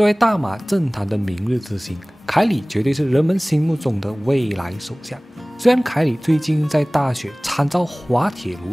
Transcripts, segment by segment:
作为大马政坛的明日之星，凯里绝对是人们心目中的未来首相。虽然凯里最近在大学参照滑铁卢，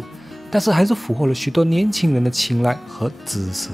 但是还是俘获了许多年轻人的青睐和支持。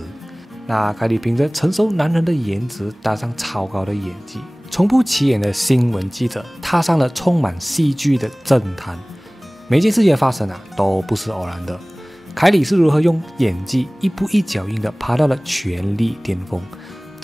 那凯里凭着成熟男人的颜值，搭上超高的演技，从不起眼的新闻记者，踏上了充满戏剧的政坛。每件事情的发生啊，都不是偶然的。凯里是如何用演技一步一脚印的爬到了权力巅峰？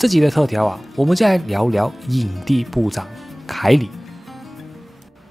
这集的特调啊，我们就来聊聊影帝部长凯里。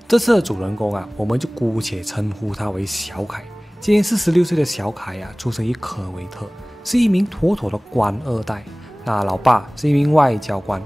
这次的主人公啊，我们就姑且称呼他为小凯。今年四十六岁的小凯呀，出生于科威特。是一名妥妥的官二代，那老爸是一名外交官，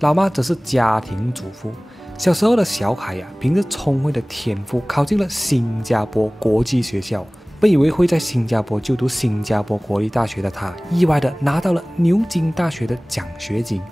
老妈则是家庭主妇。小时候的小凯呀，凭着聪慧的天赋考进了新加坡国际学校。本以为会在新加坡就读新加坡国立大学的他，意外的拿到了牛津大学的奖学金。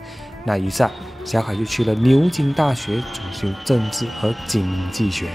那于是啊，小凯就去了牛津大学主修政治和经济学。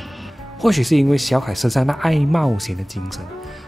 或许是因为小凯身上那爱冒险的精神。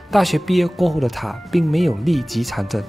大学毕业过后的他，并没有立即参政，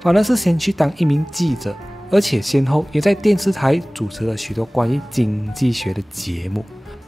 反而是先去当一名记者，而且先后也在电视台主持了许多关于经济学的节目。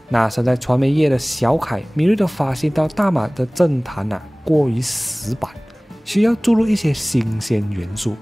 那身在传媒业的小凯，敏锐地发现到大马的政坛呐过于死板，需要注入一些新鲜元素。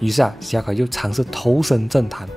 于是啊，小凯就尝试投身政坛。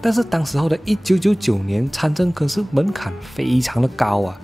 但是当时候的一九九九年参政可是门槛非常的高啊，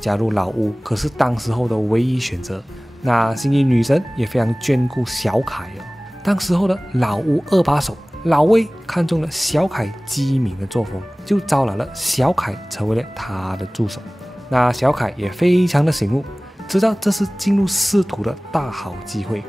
加入老屋可是当时候的唯一选择。那幸运女神也非常眷顾小凯哦。当时候的老屋二把手老魏看中了小凯机敏的作风，就招揽了小凯成为了他的助手。那小凯也非常的醒目，知道这是进入仕途的大好机会，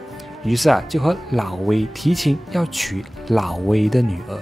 于是啊就和老魏提亲，要娶老魏的女儿。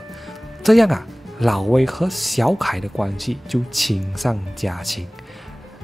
这样啊，老魏和小凯的关系就亲上加亲。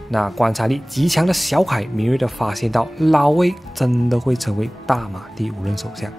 那观察力极强的小凯敏锐地发现到，老魏真的会成为大马第五任首相。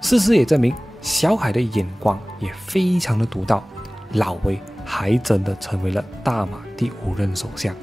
事实也证明，小凯的眼光也非常的独到，老魏还真的成为了大马第五任首相。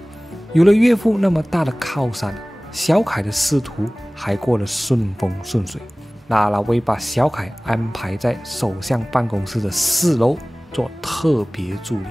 有了岳父那么大的靠山，小凯的仕途还过得顺风顺水。那老魏把小凯安排在首相办公室的四楼做特别助理。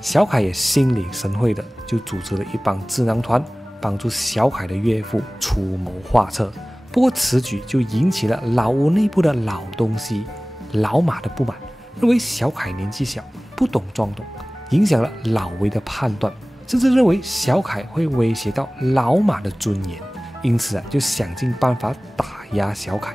小凯也心领神会的，就组织了一帮智囊团，帮助小凯的岳父出谋划策。不过此举就引起了老屋内部的老东西、老马的不满，认为小凯年纪小，不懂装懂，影响了老魏的判断，甚至认为小凯会威胁到老马的尊严，因此啊，就想尽办法打压小凯。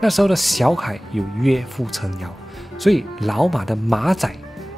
那时候的小凯有岳父撑腰，所以老马的马仔。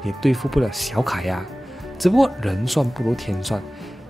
也对付不了小凯呀，只不过人算不如天算，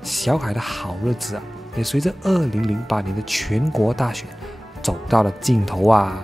小凯的好日子啊，也随着二零零八年的全国大选走到了尽头啊。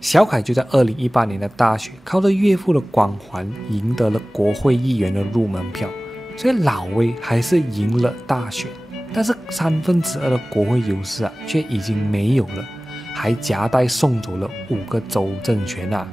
小凯就在二零一八年的大选，靠着岳父的光环赢得了国会议员的入门票，所以老威还是赢了大选，但是三分之二的国会优势啊，却已经没有了，还夹带送走了五个州政权啊。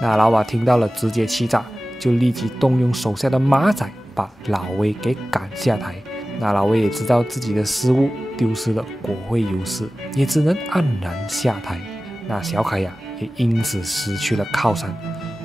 那老瓦听到了，直接气炸，就立即动用手下的马仔，把老威给赶下台。那老威也知道自己的失误，丢失了国会优势，也只能黯然下台。那小凯呀，也因此失去了靠山。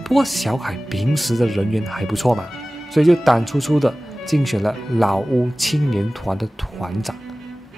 不过小凯平时的人缘还不错嘛，所以就胆粗粗的竞选了老屋青年团的团长。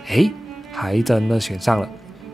哎，还真的选上了，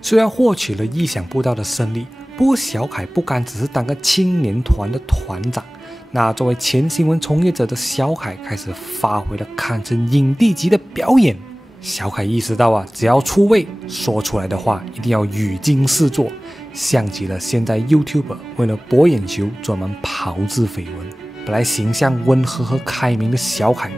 虽然获取了意想不到的胜利。不过小凯不甘只是当个青年团的团长，那作为前新闻从业者的小凯开始发挥了堪称影帝级的表演。小凯意识到啊，只要出位，说出来的话一定要语惊四座，像极了现在 YouTube 为了博眼球专门炮制绯闻。本来形象温和和开明的小凯，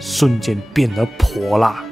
瞬间变得泼辣。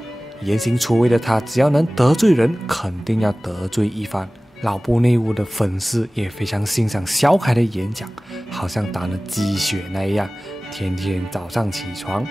言行出位的他，只要能得罪人，肯定要得罪一番。老布内务的粉丝也非常欣赏小凯的演讲，好像打了鸡血那样，天天早上起床，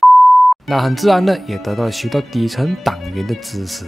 那很自然的也得到了许多底层党员的支持。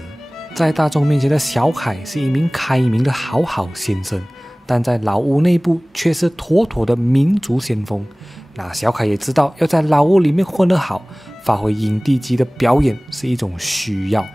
在大众面前的小凯是一名开明的好好先生，但在老屋内部却是妥妥的民族先锋。那小凯也知道要在老屋里面混得好，发挥影帝级的表演是一种需要。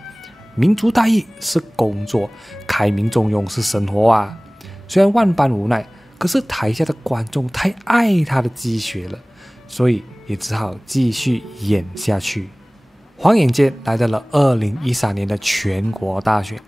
民族大义是工作，开明中庸是生活啊！虽然万般无奈，可是台下的观众太爱他的积雪了，所以也只好继续演下去。晃眼间来到了二零一三年的全国大选，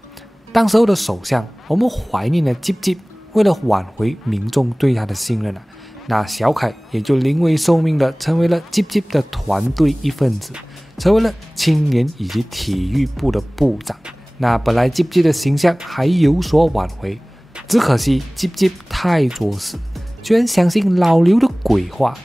当时候的首相，我们怀念的吉吉，为了挽回民众对他的信任啊，那小凯也就临危受命的成为了吉吉的团队一份子，成为了青年以及体育部的部长。那本来吉吉的形象还有所挽回，只可惜吉吉太作死，居然相信老刘的鬼话，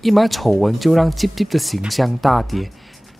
一码丑闻就让吉吉的形象大跌。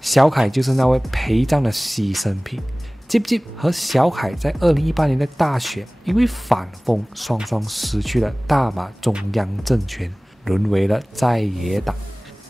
小凯就是那位陪葬的牺牲品。吉吉和小凯在二零一八年的大选，因为反封，双双失去了大马中央政权，沦为了在野党。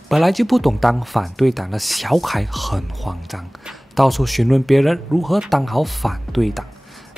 本来就不懂当反对党的小凯很慌张，到处询问别人如何当好反对党。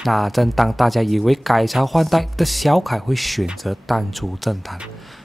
那正当大家以为改朝换代的小凯会选择淡出政坛，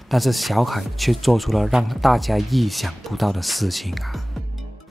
但是小凯却做出了让大家意想不到的事情啊！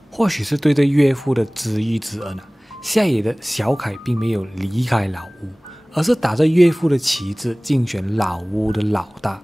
或许是对这岳父的知遇之恩啊，下野的小凯并没有离开老屋，而是打着岳父的旗帜竞选老屋的老大。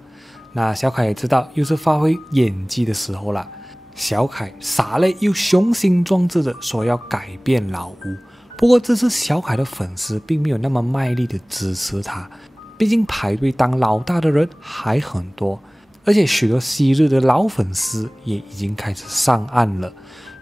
那小凯也知道又是发挥演技的时候了。小凯傻泪又雄心壮志的说要改变老屋，不过这次小凯的粉丝并没有那么卖力的支持他，毕竟排队当老大的人还很多，而且许多昔日的老粉丝也已经开始上岸了。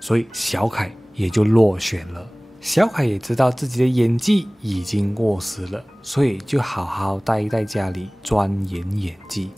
所以小凯也就落选了。小凯也知道自己的演技已经过时了，所以就好好待在家里钻研演技。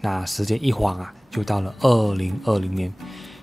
那时间一晃啊，就到了二零二零年，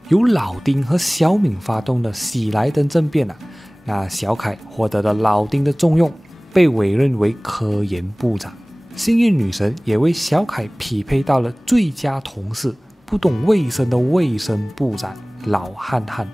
由老丁和小敏发动的喜来登政变啊。那小凯获得了老丁的重用，被委任为科研部长。幸运女神也为小凯匹配到了最佳同事，不懂卫生的卫生部长老汉汉。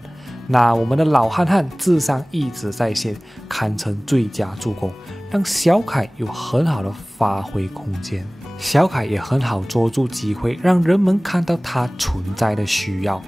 那我们的老汉汉智商一直在线，堪称最佳助攻，让小凯有很好的发挥空间。小凯也很好捉住机会，让人们看到他存在的需要。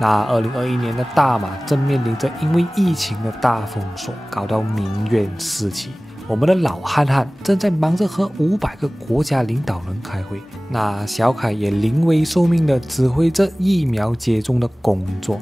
那二零二一年的大马正面临着因为疫情的大封锁，搞到民怨四起。我们的老汉汉正在忙着和五百个国家领导人开会，那小凯也临危受命地指挥着疫苗接种的工作。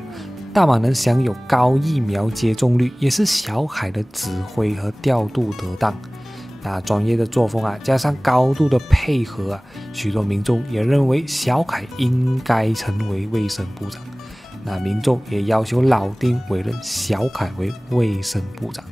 大马能享有高疫苗接种率，也是小凯的指挥和调度得当。那专业的作风啊，加上高度的配合啊，许多民众也认为小凯应该成为卫生部长。那民众也要求老丁委任小凯为卫生部长，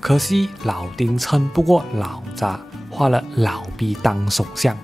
可惜老丁撑不过老扎，换了老毕当首相。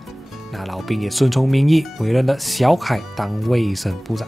那老兵也顺从民意，委任了小凯当卫生部长，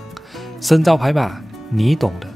深招牌马。你懂的，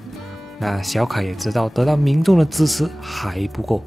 那小凯也知道得到民众的支持还不够，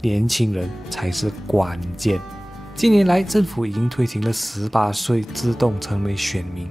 年轻人才是关键。近年来，政府已经推行了十八岁自动成为选民，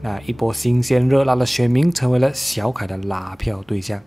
那一波新鲜热辣的选民成为了小凯的拉票对象。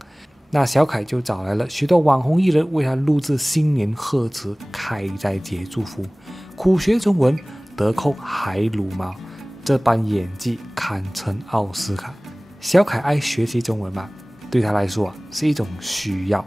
那小凯就找来了许多网红艺人为他录制新年贺词、开斋节祝福，苦学中文，得空还撸猫，这般演技堪称奥斯卡。小凯爱学习中文吗？对他来说啊是一种需要。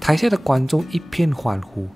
台下的观众一片欢呼，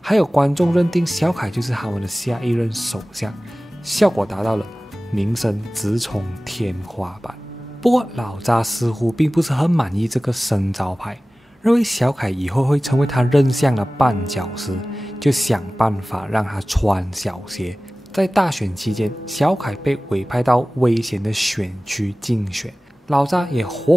还有观众认定小凯就是他们的下一任首相，效果达到了，名声直冲天花板。不过老扎似乎并不是很满意这个生招牌，认为小凯以后会成为他任相的绊脚石，就想办法让他穿小鞋。在大选期间，小凯被委派到危险的选区竞选。老扎也活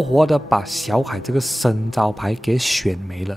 活的把小凯这个生招牌给选没了，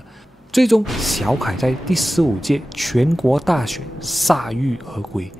最终小凯在第十五届全国大选铩羽而归，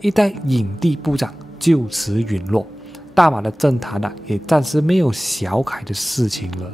一代影帝部长就此陨落，大马的政坛啊也暂时没有小凯的事情了。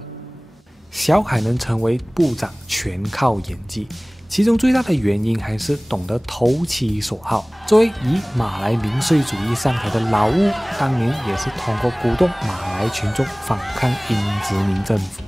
小凯能成为部长全靠演技。其中最大的原因还是懂得投其所好。作为以马来民粹主义上台的老挝，当年也是通过鼓动马来群众反抗英殖民政府。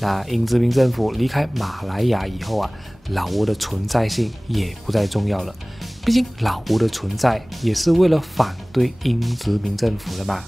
那英殖民政府离开马来亚以后啊，老挝的存在性也不再重要了。毕竟老挝的存在也是为了反对英殖民政府的嘛。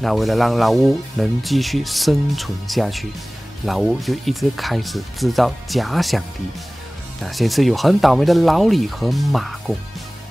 那为了让老挝能继续生存下去，老挝就一直开始制造假想敌。那先是有很倒霉的老李和马共，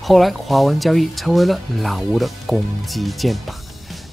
后来华文教育成为了老吴的攻击箭靶。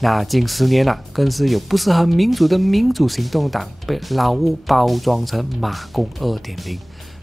那近十年了，更是有不是很民主的民主行动党被老吴包装成马共二点零，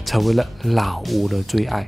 成为了老吴的最爱。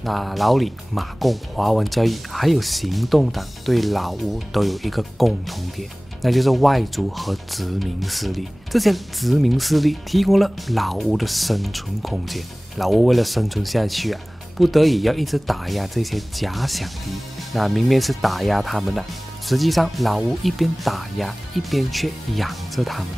那老李、马共、华文教育还有行动党对老吴都有一个共同点，那就是外族和殖民势力。这些殖民势力提供了老吴的生存空间。老吴为了生存下去啊，不得已要一直打压这些假想敌。那明明是打压他们的。实际上，老吴一边打压，一边却养着他们。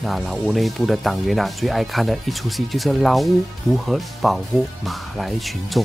那老吴内部的党员啊，最爱看的一出戏就是老吴如何保护马来群众。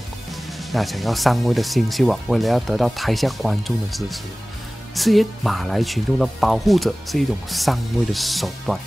那想要上位的新秀啊，为了要得到台下观众的支持，饰演马来群众的保护者是一种上位的手段。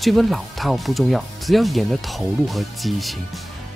剧本老套不重要，只要演的投入和激情，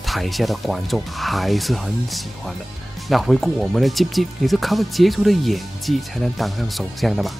台下的观众还是很喜欢的。那回顾我们的吉吉，也是靠着杰出的演技才能当上首相的嘛。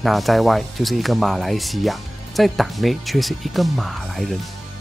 那在外就是一个马来西亚，在党内却是一个马来人。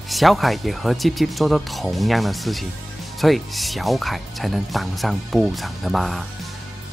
小凯也和吉吉做着同样的事情，所以小凯才能当上部长的嘛。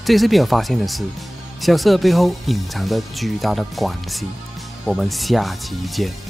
这是没有发现的事，小事背后隐藏着巨大的关系。我们下期见。